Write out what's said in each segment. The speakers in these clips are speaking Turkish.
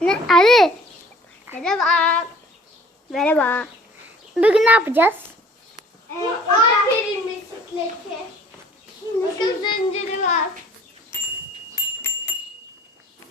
Ne? Ali. Merhaba. Merhaba. Bugün ne yapacağız? Ee, Alper'in bisikleti. Bakın zinciri var.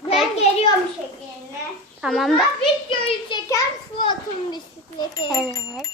Ben geliyorum şekerine. Tamam da. videoyu çeken Fuat'ın bisikleti. Evet.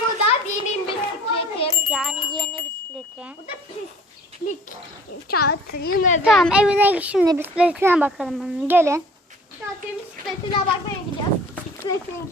Bu da benim bisikletim. Yani yeni bisikleti. Bu da pislik çağatayım evet. Tamam evine şimdi bisikletine bakalım onun. Gelin. Çağatayım bisikletine bakmaya gideceğiz. Bisikletin.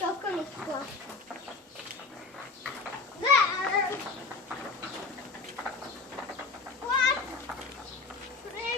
Çok komik bu.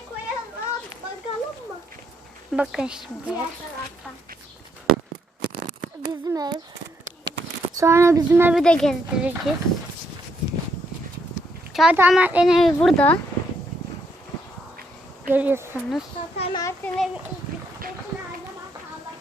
Koyalım. Bakalım mı? Bakın şimdi. Diğer taraftan. Bizim ev. Sonra bizim evi de gezdireceğiz. Çağatay'ın evi burada. Görüyorsunuz. Zaten Mert'in sağlam.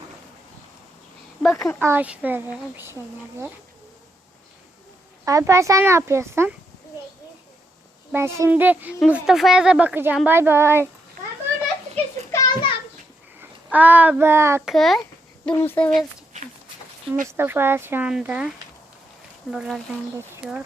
Bakın ağaçları, bir şeyleri. Alper sen ne yapıyorsun? Ben şimdi Mustafa'ya da bakacağım. Bay bay. Ben burada sıkışıp kaldım. Aa bakın. Dur Mustafa'ya. Mustafa şu anda buralardan geçiyor.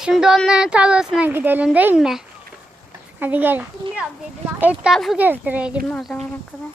Şimdi onların tarlasına gidelim değil mi? Hadi gelin. Etrafı gezdirelim o zamana kadar.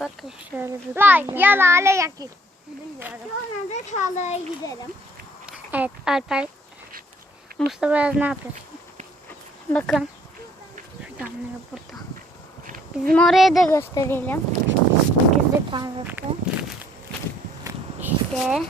Bakın şöyle bir Lan güzel. ya lale yakayım. Bilmiyorum. Sonra da tarlaya gidelim. Evet Alper. Mustafa ne yapıyorsun? Bakın. Fidanları burada. Bizim oraya da gösterelim. Gizli tanrısı. İşte.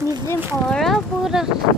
Bizim ora burası.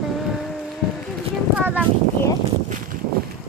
Bizim tarlamış diye.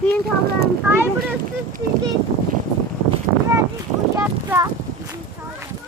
Bizim tarlamız. Ay burası sizin. Birazcık uzakta. Bizim tarlamız.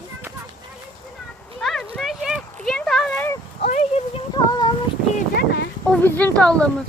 Orası bizim tarlamız değil değil mi? O bizim tarlamız.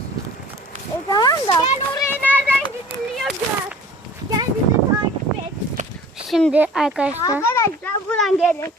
E tamam da. Gel oraya Şimdi arkadaşlar. Arkadaşlar buradan gelin.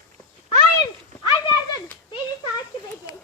Hayır. Hayır dur. Beni takip edin.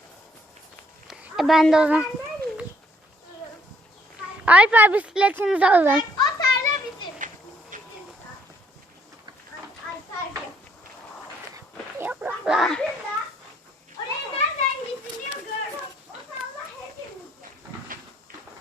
E, ben de o zaman. Neredeyim? Alper bisikletinizi alın. O tarla bizim.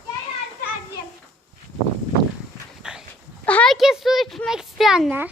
Alper'cim. Herkes su içmek isteyenler.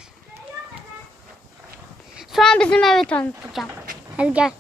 Sonra bizim evi tanıtacağım. Hadi gel.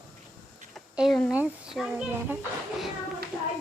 Evimiz şöyle.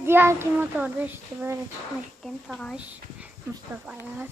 Diğer kim orada işte böyle çıkmıştım. Taş. Mustafa Ayaz.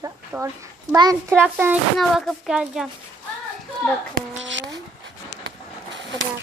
Traktör. Ben traktörün içine bakıp geleceğim. Bakın. Traktör.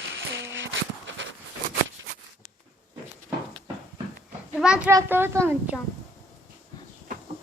Ben traktörü tanıtacağım.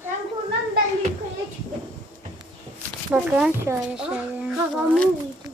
Ben buradan ben de yukarıya çıktım. Bakın şöyle şöyle. Kafamı vurdum.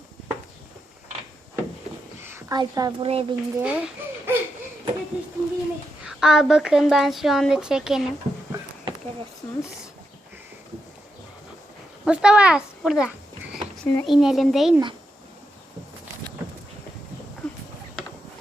Alper buraya bindi. Aa bakın ben şu anda çekenim. Görüyorsunuz. Mustafa burada. Şimdi inelim değil mi?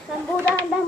Ben buradan ben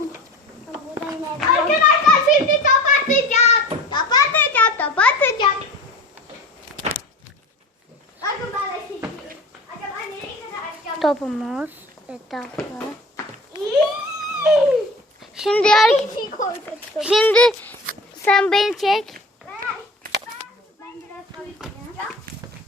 Topumuz etrafta. İyi. Şimdi her, korkuttum. şimdi sen beni çek. Ben, ben, ben.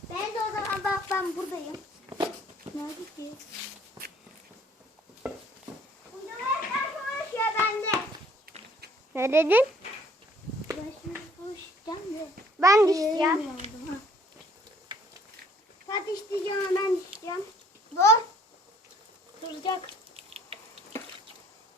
Ben de o zaman bak ben buradayım. Nerede ki? Ne dedin? Ben şimdi konuşacağım da. Ben düşeceğim ama ben düşeceğim. Dur. Duracak.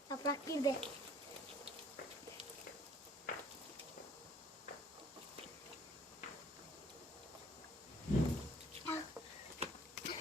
Yaprak girdi.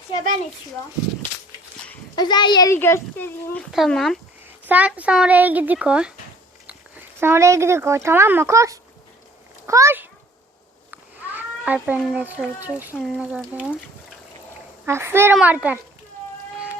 Ya ben içiyorum. Özel yeri göstereyim. Tamam. Sen, sen oraya gidi koy. Sen oraya gidi koy tamam mı? Koş. Koş. Alper'in de su içiyor. Şimdi göreyim. Aferin Alper.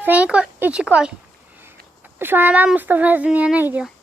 Seni koy, içi koy. Şu an ben Mustafa Aziz'in yanına gidiyorum.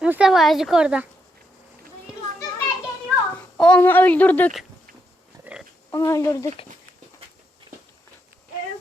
Mustafa azıcık orada. Onu öldürdük. Onu öldürdük. Ee?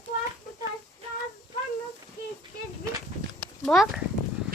Bak.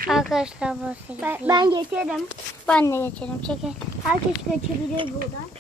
Arkadaşlar bu. Ben, ben geçerim. ben de geçerim. Çekil. Herkes geçebilir buradan.